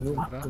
Dobra.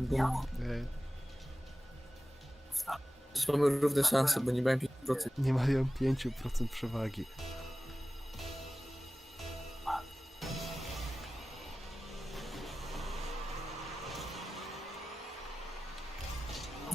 E, mamy równe szanse, bo nie miałem 5%. nie mają 5% przewagi.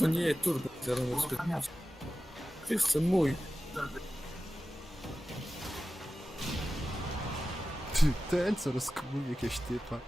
No nie, turbo, zaraz rozpędzę. Wiesz co, mój. Ty, ten co rozkmuje jakiegoś typa.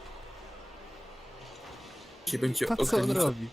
Dzisiaj będzie Patrz co on robi.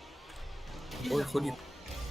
Oj, choli.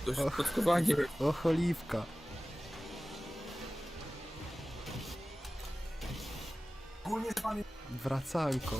Dość O. podkowanie. O, choliwka. Wracanko.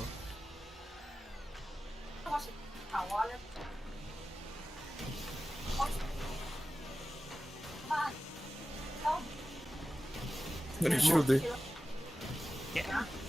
Rysiudy.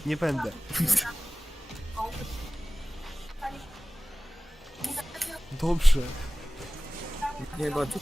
Nie będę. Dobrze. Nie ma tu.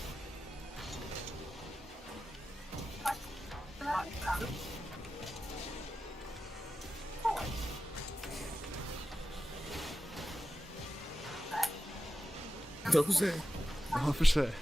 Dobrze. Dobrze.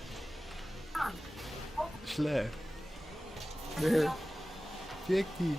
Źle. Nie. Pięknie.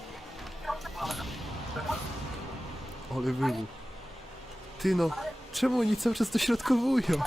Ale wybuch. Ty no, czemu oni cały czas dośrodkowują?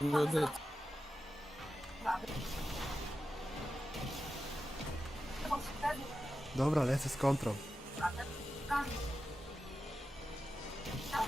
Nie odetnę. Dobra, lecę z kontrą.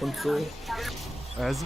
Kontrol. Ez?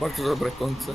Bardzo dobre końce.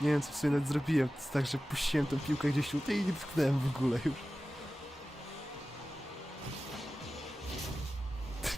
Nie wiem co w sumie nawet zrobiłem. To jest tak, że puściłem tą piłkę gdzieś tutaj i nie dotknąłem w ogóle już.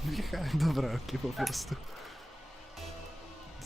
Wjechałem do bramki po prostu.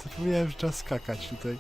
Zapomniałem, że trzeba skakać tutaj.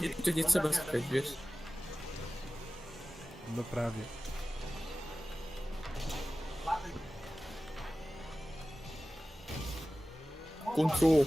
Nie, tu nie trzeba skakać, wiesz? No prawie. Kontrol.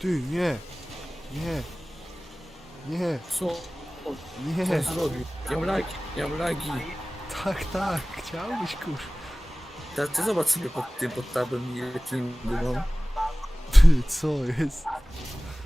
Ty, nie! Nie! Nie! Co? Nie! Co zrobił? Ja mam lagi, ja mam lagi. Tak, tak! Chciałbyś kur... Ta, ty zobacz sobie pod tym, pod tabem ile pingu mam. Ty, co jest?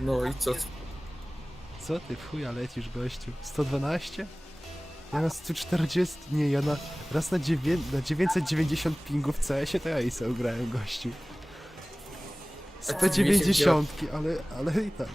No i co? Co ty w chuja lecisz, gościu? 112? Ja na 140... Nie, ja na... Raz na, dziewię... na 990 pingów w CS-ie to ja i sobie grałem, gościu. A ty 190, ale... ale i tak.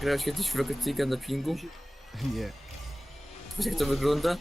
Grałeś kiedyś w Rocket League na pingu? Nie. Wiesz jak to wygląda?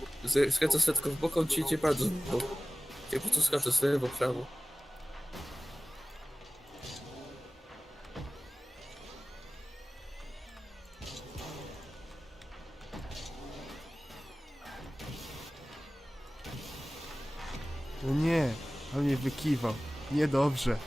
Skręcasz setką w bok, on ci idzie bardzo w bok. Ja po prostu skaczę z lewo, w prawo. No nie. On mnie wykiwał. Niedobrze.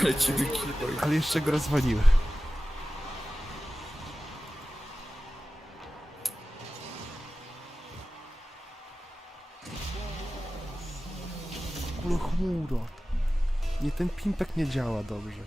Ale ci wykiwał. Ale jeszcze go rozwaliłem. Chmura. Nie, ten pimpek nie działa dobrze.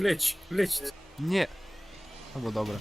Leć, leć. Nie. Albo dobra.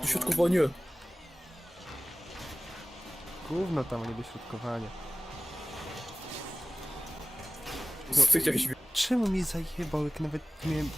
Dośrodkowanie. Gówno tam, a nie dośrodkowanie. Chciałeś Czemu mi zajebał, jak nawet nie miałem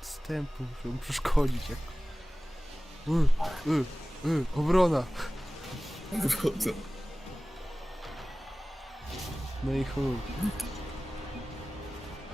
wstępu, żeby mu przeszkodzić, jak... Y, y, y, obrona! Wrodzę. No i chuj.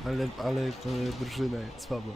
Ale, ale e, drużyna jest słaba.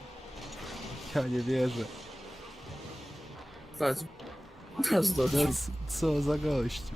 Ja nie wierzę. Patrz. Patrz No c- co za gościu.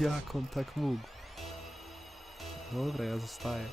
Jak on tak mógł? Dobra, ja zostaję.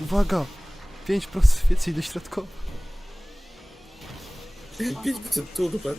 Uwaga! 5% więcej do dośrodkowo. 5% turbat.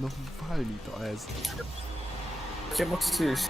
No wali to AS. Ja mam 30.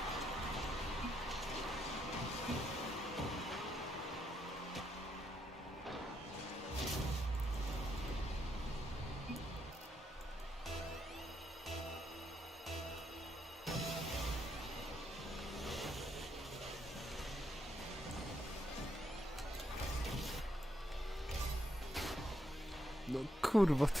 kurwa ty.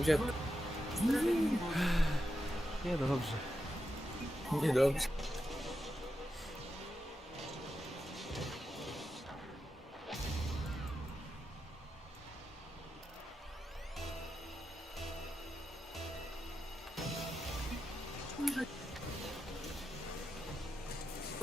Gdzie? Nie no dobrze. Niedobrze.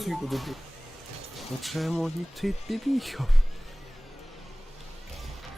Cicho, dobry. No czemu oni ty nie biją?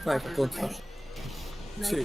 Tak, kontra. Trzy.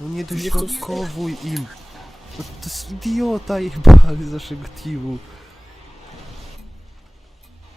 No nie Nie dośrodkowuj im. No to jest idiota jebany z naszego teamu.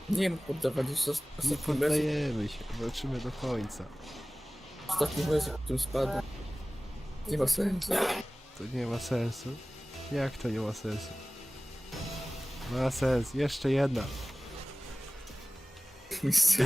Nie ma poddawać już ost- Nie poddajemy się, walczymy do końca. ostatni mecz, w którym spadł. Nie ma sensu. To nie ma sensu. Jak to nie ma sensu? Ma sens, jeszcze jedna. Mistrz. No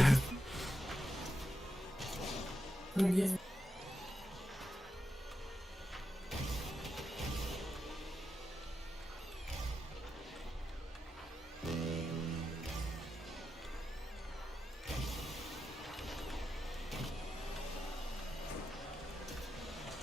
nie.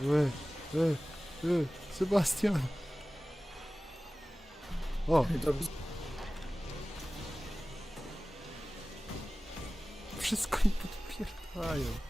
Ły, ły, ły, Sebastian! O, wszystko mi podpierdalają.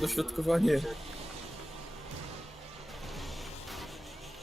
Dośrodkowanie.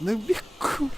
No i kur...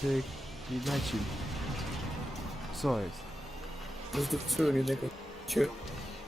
Ty, i leci. Co jest? Rozdupczyłem jednego. Cię.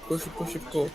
Szybko, szybko, szybko.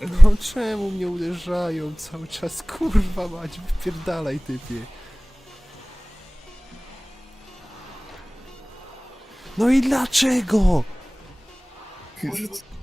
No czemu mnie uderzają cały czas? Kurwa mać, wypierdalaj typie. No i dlaczego?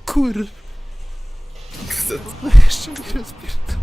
Kur... No jeszcze mi rozpierdala.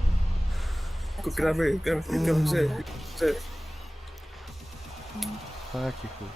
Tylko gramy, gramy, gramy, że, że. Taki chuj.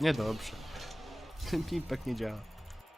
Niedobrze. Ten pimpek nie działa.